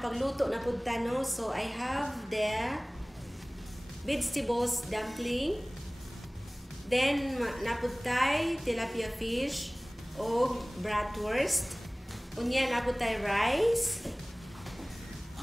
nakapagluto na po no? So I have the vegetables dumpling. Then naputay tilapia fish o bratwurst. Unya naputay rice.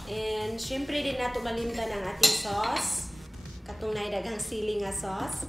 And syempre din nato malimta ng ating sauce. Katong daghang sili nga sauce.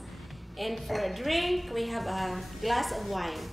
And for a drink, we have a glass of wine.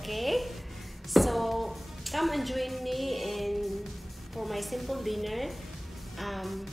Okay? So, come and join me in for my simple dinner. Um,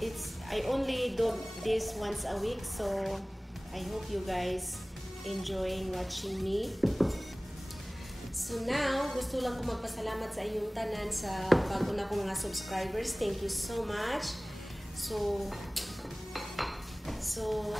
it's I only do this once a week, so I hope you guys enjoying watching me. So now, gusto lang ko magpasalamat sa inyong tanan sa bago na kong mga subscribers. Thank you so much. So, So,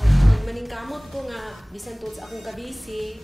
maningkamot ko nga, bisan tools akong kabisi,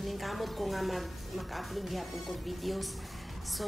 maningkamot ko nga mag, maka-upload gihapon ko videos. So,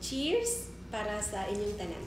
cheers para sa inyong tanan.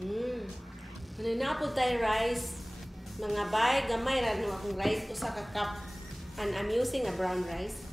Mm. Ano na po tayo rice? Mga bay, gamay ra no akong rice usa ka cup. And I'm using a brown rice.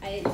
Ay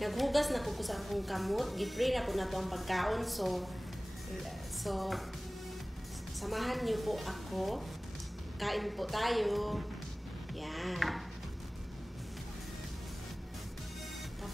naghugas na ko sa akong kamot, gipray na ko na to ang pagkaon so So, samahan niyo po ako. Kain po tayo. Yan.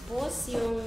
Tapos, yung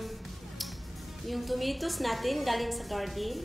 yung tomatoes natin galing sa garden.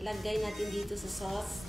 Lagay natin dito sa sauce.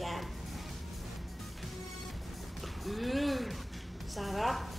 Yan. Mmm. Sarap.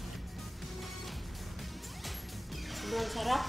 Sobrang sarap.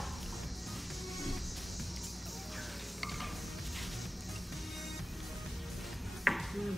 Mm.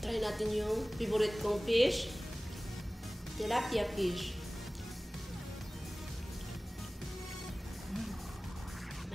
Try natin yung favorite kong fish. Tilapia fish.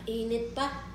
Mainit pa.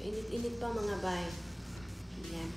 Mainit-init pa mga bay. Yan.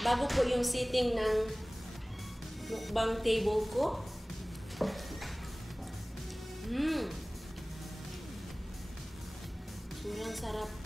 Bago po yung sitting ng mukbang table ko. Mmm. Sobrang sarap.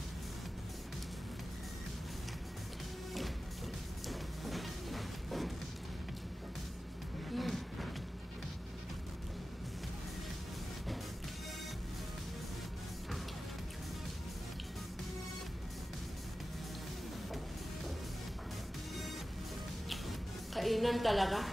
Kainan talaga.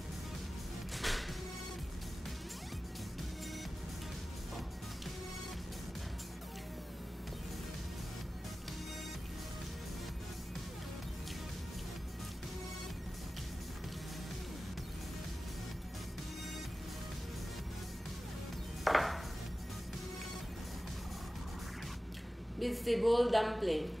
vegetable dumpling.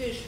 Fish.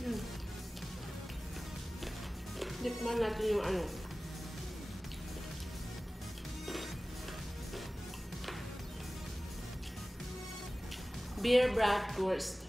Mm. Tikman natin yung ano. Beer bratwurst.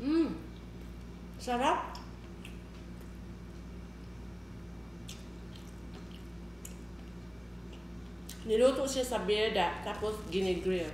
Mmm. Sarap. Niluto siya sa beerda, tapos ginigrill.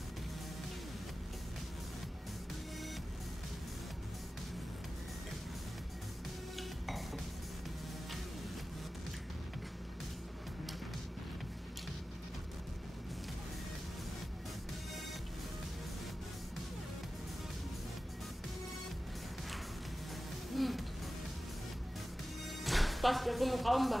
е калынба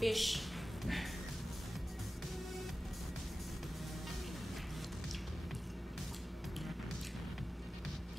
fish.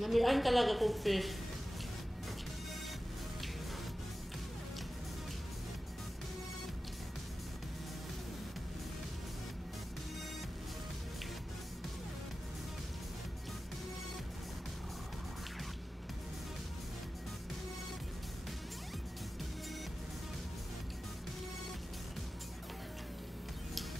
Namian talaga kong fish.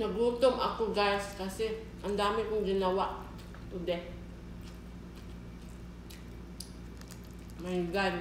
Nagutom ako guys kasi ang dami kong ginawa today. My God.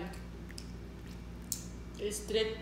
Straight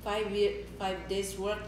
five year, five days work.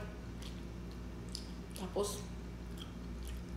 Tapos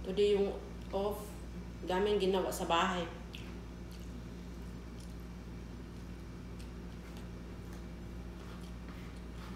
today yung off. Daming ginawa sa bahay.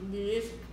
Bilis.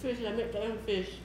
Fish, lamig tayong fish.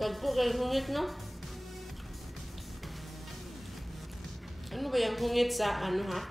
Dagpo kay hungit, no? Ano ba yung hungit sa ano ha?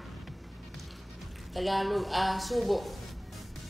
Tagalog, ah, subo.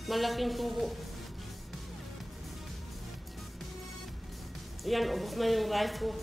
Malaking tubo. Yan, ubos na yung rice ko.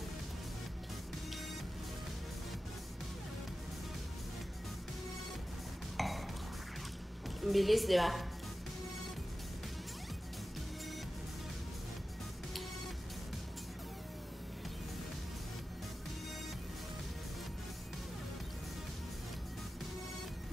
Ang bilis, di ba?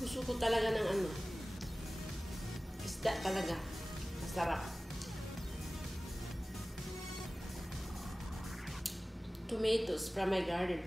Gusto ko talaga ng ano, isda talaga. Masarap. Tomatoes from my garden.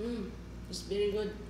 Mm, it's very good.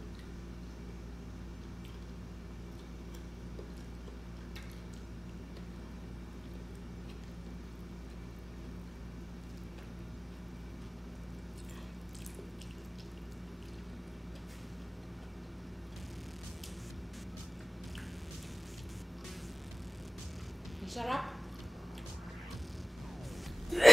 Masarap.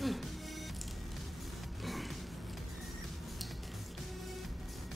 Mm.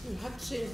Mm, hot sin.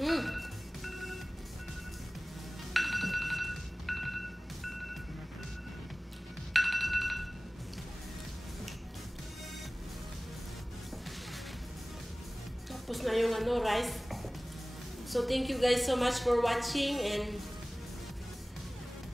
Mm. Tapos So thank you guys so much for watching and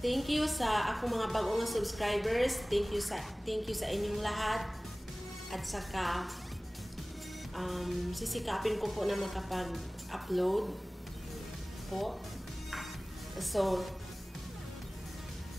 thank you sa ako mga bagong subscribers. Thank you sa thank you sa inyong lahat. At saka um, sisikapin ko po na makapag-upload po. So,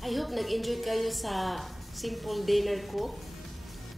I hope nag-enjoy kayo sa simple dinner ko.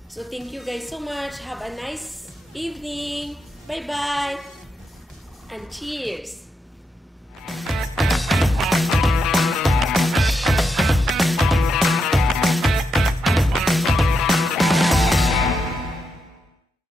So, thank you guys so much. Have a nice evening. Bye-bye. And cheers.